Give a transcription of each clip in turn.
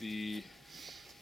the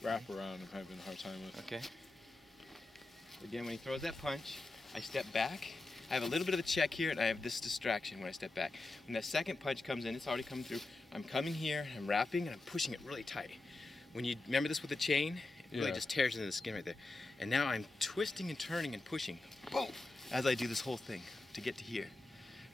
wrap around I'm having a hard time with. Okay. Again, when he throws that punch, I step back. I have a little bit of a check here, and I have this distraction when I step back. When that second punch comes in, it's already coming through. I'm coming here, I'm wrapping, and I'm pushing it really tight. When you remember this with the chain, it really Yeah. just tears into the skin right there. And now I'm twisting and turning and pushing, boom, as I do this whole thing to get to here.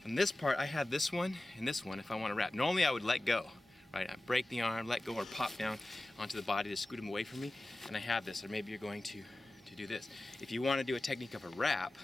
From this part, I have this one and this one if I want to wrap. Normally, I would let go, right? I break the arm, let go, or pop down onto the body to scoot him away from me, and I have this. Or maybe you're going to to do this. If you want to do a technique of a wrap,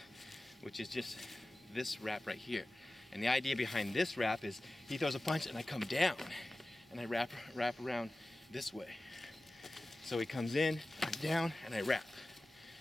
which is just this wrap right here, and the idea behind this wrap is he throws a punch and I come down, and I wrap wrap around this way. So he comes in, I'm down, and I wrap.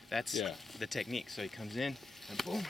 That's Yeah. the technique. So he comes in, and boom,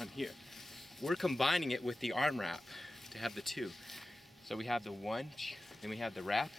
I'm here. We're combining it with the arm wrap to have the two. So we have the one, then we have the wrap.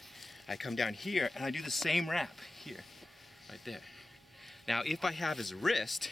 I come down here and I do the same wrap here, right there. Now, if I have his wrist,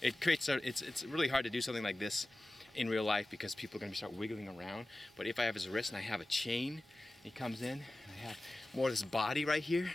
it creates a, it's, it's really hard to do something like this in real life because people are going to start wiggling around. But if I have his wrist and I have a chain, he comes in, I have more of this body right here.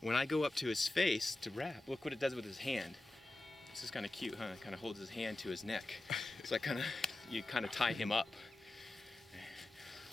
When I go up to his face to wrap, look what it does with his hand. This is kind of cute, huh? Kind of holds his hand to his neck. So I kind of, you kind of tie him up.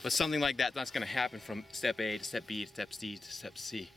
But something like that, that's going to happen from step A to step B to step C to step C.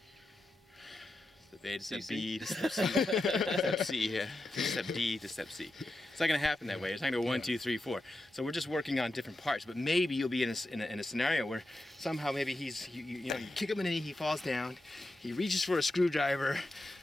Step A to step B to step C, step C, yeah, to step D to step C. It's not going to happen that way. It's not going to go one, two, three, four. So we're just working on different parts. But maybe you'll be in a, in a, in a scenario where somehow maybe he's, you, you, you know, you kick him in the knee, he falls down, he reaches for a screwdriver,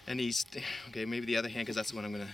and he's, okay, maybe the other hand, because that's the one I'm going to,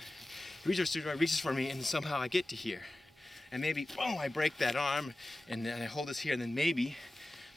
he reaches for a screwdriver, reaches for me, and somehow I get to here. And maybe, boom, I break that arm, and then I hold this here, and then maybe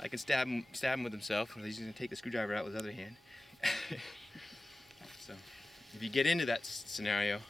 I can stab him, stab him with himself, or he's to take the screwdriver out with his other hand. so, if you get into that scenario,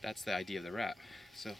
that's the idea of the wrap. So,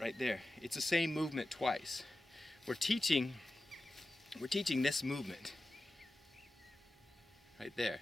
right there, it's the same movement twice. We're teaching, we're teaching this movement. Right there.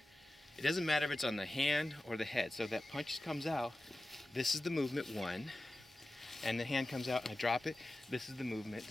It doesn't matter if it's on the hand or the head. So that punch comes out. This is the movement one, and the hand comes out and I drop it. This is the movement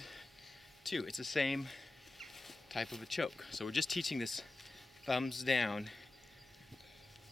too. It's the same type of a choke. So we're just teaching this thumbs down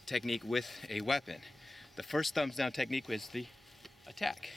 technique with a weapon. The first thumbs down technique was the attack,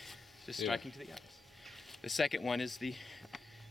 just Yeah. striking to the eyes. The second one is the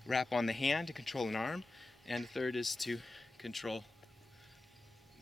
wrap on the hand to control an arm, and the third is to control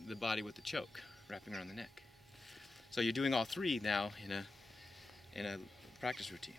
the body with the choke, wrapping around the neck. So you're doing all three now in a in a practice routine.